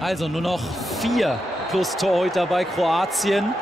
Also nur noch vier plus Torhüter bei Kroatien.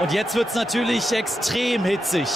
Und jetzt wird es natürlich extrem hitzig.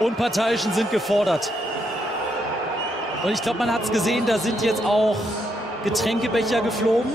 Unparteiischen sind gefordert. Und ich glaube, man hat es gesehen, da sind jetzt auch Getränkebecher geflogen.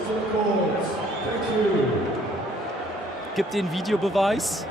Gibt den Videobeweis.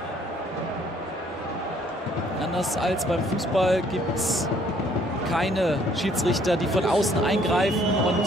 Anders als beim Fußball gibt es keine Schiedsrichter, die von außen eingreifen und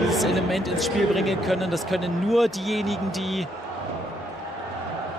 dieses Element ins Spiel bringen können. Das können nur diejenigen, die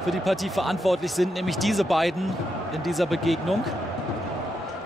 für die Partie verantwortlich sind, nämlich diese beiden in dieser Begegnung.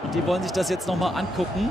Und die wollen sich das jetzt nochmal angucken.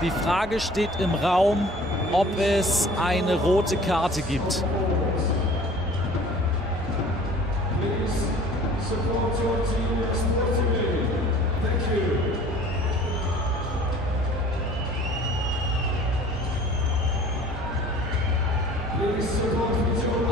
Die Frage steht im Raum, ob es eine rote Karte gibt.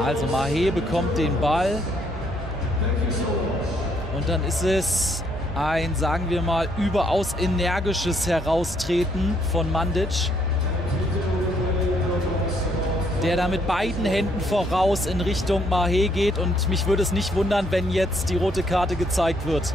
Also Mahé bekommt den Ball. Und dann ist es ein, sagen wir mal, überaus energisches Heraustreten von Mandic. Der da mit beiden Händen voraus in Richtung Mahé geht. Und mich würde es nicht wundern, wenn jetzt die rote Karte gezeigt wird.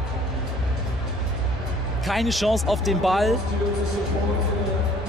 Keine Chance auf den Ball.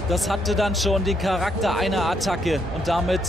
Das hatte dann schon den Charakter einer Attacke. Und damit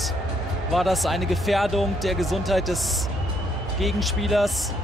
war das eine Gefährdung der Gesundheit des Gegenspielers.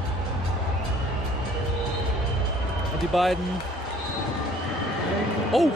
Und die beiden. Oh!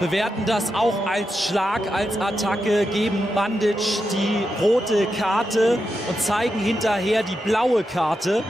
Bewerten das auch als Schlag, als Attacke, geben Mandic die rote Karte und zeigen hinterher die blaue Karte.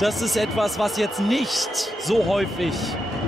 Das ist etwas, was jetzt nicht so häufig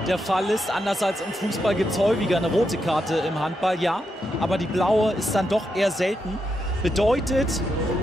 der Fall ist. Anders als im Fußball gibt es häufiger eine rote Karte im Handball, ja. Aber die blaue ist dann doch eher selten. Bedeutet,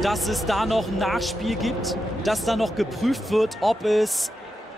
dass es da noch ein Nachspiel gibt, dass da noch geprüft wird, ob es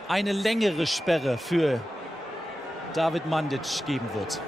eine längere Sperre für David Mandic geben wird.